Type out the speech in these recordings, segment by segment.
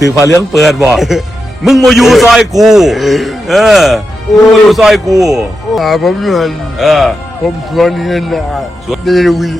ถือผ้าเหลืองเปิดบอก มึงมาอยู่ซอยกู เออมึงมาอยู่ซอยกู อ่าผมเงินเออ ผมชวนเงินอะชวน ดีวี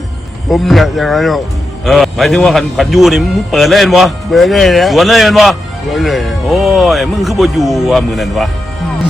ผมอยากอย่างนั้นหรอกเออหมายถึงว่าขันขันอยู่นี่มึงเปิดเล่นบ่เบอร์ได้แล้วสวนเลยแมันบ่สวนเลยโอ้ยมึงคือบ่อยู่ว่ะมือนั่นวะ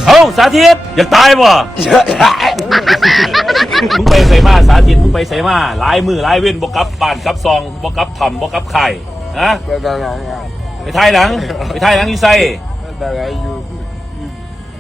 เอ้าสาธิตอยากตายบ่มึงไปใส่มาสาธิตมึงไปใส่มาหลายมือหลายเว้นบ่กลับบ้านกลับซองบ่กลับทำบ่กลับไข่นะแต่ตอนหลังอะ ไปถ่ายหนังไปถ่ายหนังอยู่ไสแต่ไหนอยู่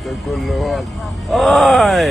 ตะกุนโลดโอ้ย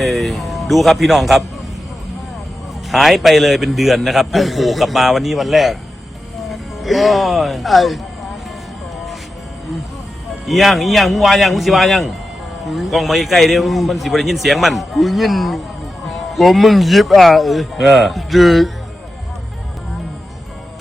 ดูครับพี่น้องครับ หายไปเลยเป็นเดือนนะครับเพิ่งโผล่กลับมาวันนี้วันแรกโอ้ยไอ้อีหยังอีหยังมึงว่าหยังมึงสิว่าหยังกล้องมาใกล้ๆเด้มันสิบ่ได้ยินเสียงมันกูยินผมมึงยิบอะเออคือ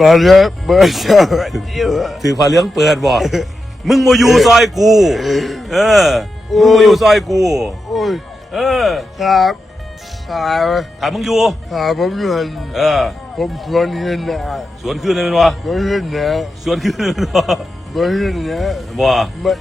ตอนนี้เบอร์เจ้าถือผ้าเหลืองเปิดบอกมึงมาอยู่ซอยกู เออ มึงมาอยู่ซอยกูโอ้ยเออครับตายไปถามมึงอยู่ถามผมเงินเออ ผมชวนเงินอะสวนขึ้นเลยเป็นวะสวนเงินนะสวนขึ้นเลยเป็นวะสวนเงินนะบ่มัน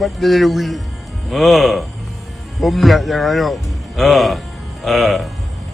มันดีวีเออ ผมอยากอย่างนั้นหรอกเออ เออ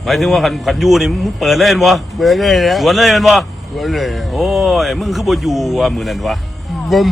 หมายถึงว่าขันขันอยู่นี่มึงเปิดเล่นวะเบอร์ได้แล้วสวนเลยเป็นวะ สวนเลยโอ้ย มึงคือบ่อยู่ว่ะมือนั่นวะผม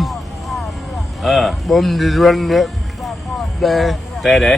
เออผมจะชวนเนี่ยแต่แต่เด้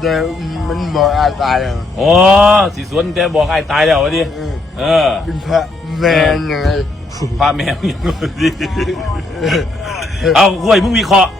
แต่มันบอกอาตายอะอ๋อสีสวนแต่บอกไอ้ตายแล้ววะดิ เออเออ เป็นพระแมนยังไงพาแมวยังไงดิเอาคุยมึงมีเคราะห์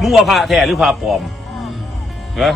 มึงว่าพระแท้หรือพระปลอมฮะ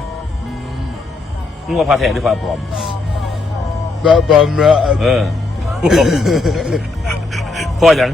มึงว่าพระแท้หรือพระปลอม พระบอมละเออ พ่อยัง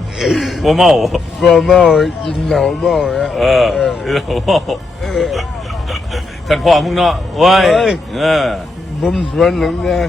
พ่อเมาพอเมากินเหล้าเมาแล้วเออเออเมากันพ่อมึงเนาะโอ้ย เออ ผมชวนหนึ่งเนี่ย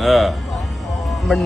เออ มัน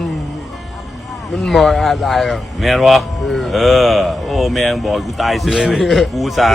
มันมอยอาตายอะแมนวะเออ เออ โอ้ แมงบอกกูตายเสือเลยกูสา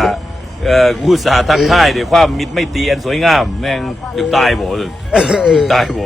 เออกูสาทักทายด้วยความมิตรไม่ตรีอันสวยงามแม่งเดี๋ยวตายบ่เลยตายบ่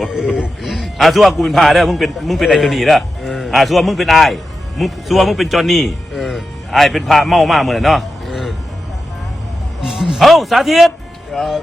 อาซัวกูเป็นพาเด้อมึงเป็นมึงเป็นไอ้เจานี่เด้อเอออาซัวมึงเป็นไอ้ายมึงซัวมึงเป็นจอนนี่เออไอ้ายเป็นพาเมามากเหมือนเนาะเออเอ้าสาธิตครับ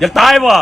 อยากตายบ่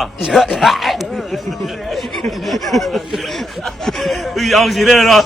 เอ้ยเอาสิเลยเนาะ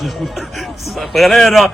เปิดเลยเนาะ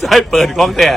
ใช่เปิดกล้องแต่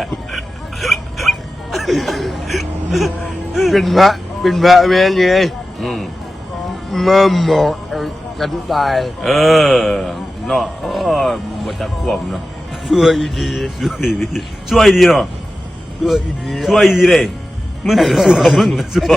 เป็นพระเป็นพระแมนยังไงอืมเมื่อหมอกกันตายเออเนาะโอ้ยบ่จักควบเนาะช่วยอีดีช่วยดีช่วยดีเนาะช่วยอีดีช่วยดีเลยมึงเหลือสัวมึงเหลือสัว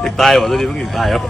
อยากตายวะตัวนี้มึงอยากตายวะห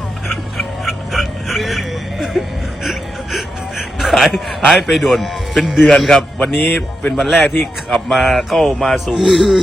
ายหายไปโดนเป็นเดือนครับ วันนี้เป็นวันแรกที่กลับมาเข้ามาสู่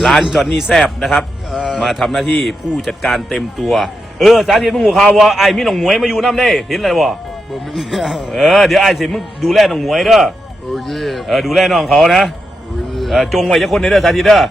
ร้านจอนนี่แซบนะครับเออมาทำหน้าที่ผู้จัดการเต็มตัว เออสาธิตมึงหัวข่าวว่าไอ้มีหนองหมวยมาอยู่น้ำได้เห็นอะไรบ่ผมไม่เอาเออเดี๋ยวไอ้สิมึงดูแลหนองหมวยเด้อโอเคเออดูแลน้องเขานะโอเคเออจงไว้จะคนในเด้อสาธิตเด้อ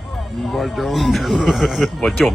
บ่จงบ่จง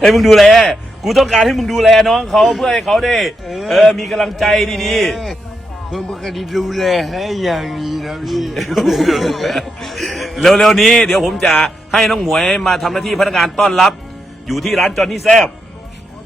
ให้มึงดูแล กูต้องการให้มึงดูแลน้องเขาเพื่อให้เขาได้ เออมีกำลังใจดี ผมปกติดูแลให้อย่างดีนะพี่ เร็วๆนี้เดี๋ยวผมจะให้น้องหมวยมาทำหน้าที่พนักงานต้อนรับ อยู่ที่ร้านจอนนี่แซบ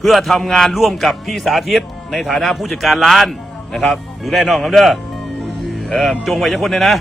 เพื่อทำงานร่วมกับพี่สาธิตในฐานะผู้จัดการร้านนะครับดูแลน้องครับเด้อเออจงไว้จะคนเลยนะ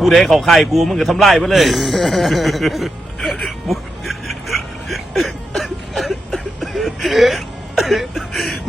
ผู้ใดเขาใครกูมึงก็ทำลายไปเลย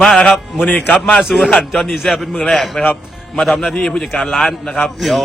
มาแล้วครับมูนี้กลับมาสู่ร้านจอห์นนี่แซ่บเป็นมือแรกนะครับ มาทำหน้าที่ผู้จัดการร้านนะครับเดี๋ยว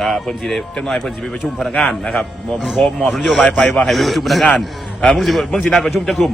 อ่าเพิ่นสิได้จังหน่อยเพิ่นสิไปประชุมพนักงานนะครับมอบมอบมอบนโยบายไปว่าให้ไปประชุมพนักงานอ่ามึงสิมึงสินัดประชุมจักทุ่ม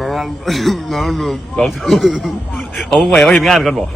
ประมาณน้องหนุ่มสองทุ่มเอามึงไว้เขาเห็นงานกันบ่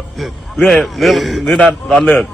เรื่อยเรื่อยเรื่อยนัดตอนเลิก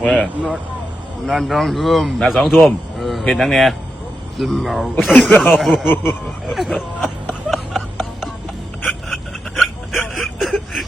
เออนั่นนั่นน้องทุ่มนัดสองทุ่มเออเห็นนังเนี่ยกินเหล้า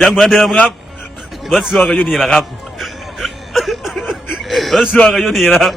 ยังเหมือนเดิมครับ เบิร์ดซัวกับยูนี่แหละครับ เบิร์ดซัวกับยูนี่นะครับ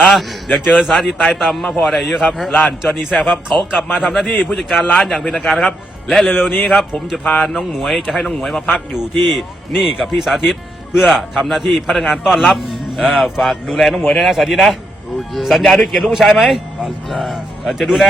อะอยากเจอสาธิตตายตำมาพอได้เยอะครับร้านจอห์นนี่แซ่บครับ เขากลับมาทำหน้าที่ผู้จัดการร้านอย่างเป็นทางการนะครับ และเร็วๆนี้ครับ ผมจะพาน้องหมวยจะให้น้องหมวยมาพักอยู่ที่นี่กับพี่สาธิตเพื่อทำหน้าที่พนักงานต้อนรับเอ่อฝากดูแลน้องหมวยด้วยนะสาธิตนะโอเคสัญญาด้วยเกียรติลูกผู้ชายไหมสัญญาเอ่อจะดูแล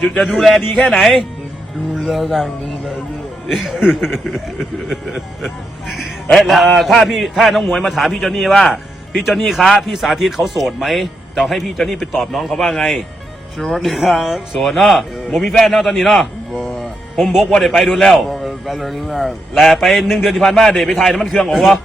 จะจะดูแลดีแค่ไหน ดูแลอย่างดีเลยพี่ เอ๊ะแล้วเอ่อถ้าพี่ถ้าน้องหมวยมาถามพี่จอนนี่ว่า พี่จอนนี่คะพี่สาธิตเขาโสดไหมแต่ให้พี่จอนนี่ไปตอบน้องเขาว่าไงสวัสดีครับโสดเนาะโมมีแฟนเนาะตอนนี้เนาะบัวผมบอกว่าได้ไปดูแล้วบัวไปเลยนี่นะแหละไปหนึ่งเดือนที่ผ่านมาเดี๋ยวไปถ่ายน้ำมันเครื่องออกวะ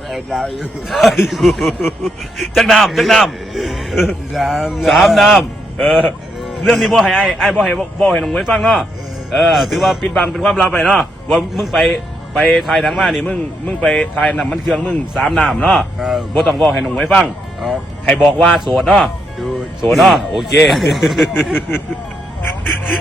ไปได้อยู่จักน้ำจักน้สามำสามน้ำเออ เรื่องนี้บ่ให้ไอ้ไอ้บ่ให้บ่ให้น้องหมวยฟังเนาะเอ อถือว่าปิดบังเป็นความลับไปเนาะว่ามึงไปไปถ่ายหนังมานี่มึงมึงไปถ่ายน้ำมันเครื่องมึงสามน้ำเนาะครับบ่ต้องบอกให้น้องหมวยฟังครับให้บอกว่าโสดเนาะ ดูโสดเนาะโอเค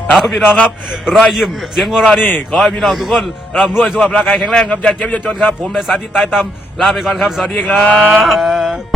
เอาพี่น้องครับ รอยยิ้มเสียงของเรานี่ ขอให้พี่น้องทุกคนร่ำรวยสุขภาพร่างกายแข็งแรงครับอย่าเจ็บอย่าจนครับ ผมในสาธิตตายตำลาไปก่อนครับ สวัสดีครับครับ